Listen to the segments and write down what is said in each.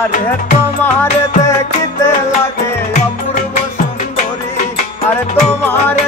আরে তোমার দেখতে লাগে অপূর্ব সুন্দরী। আরে তোমার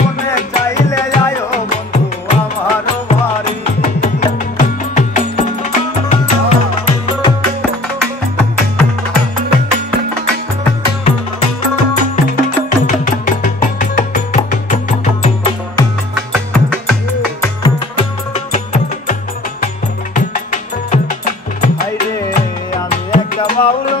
Maulana.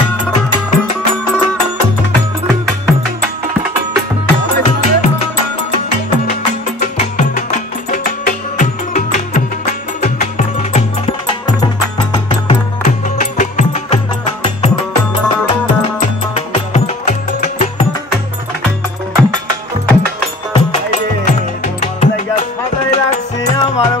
আমার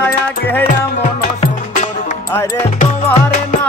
দয়া গেয়া মন সুন্দর। আরে তোমার না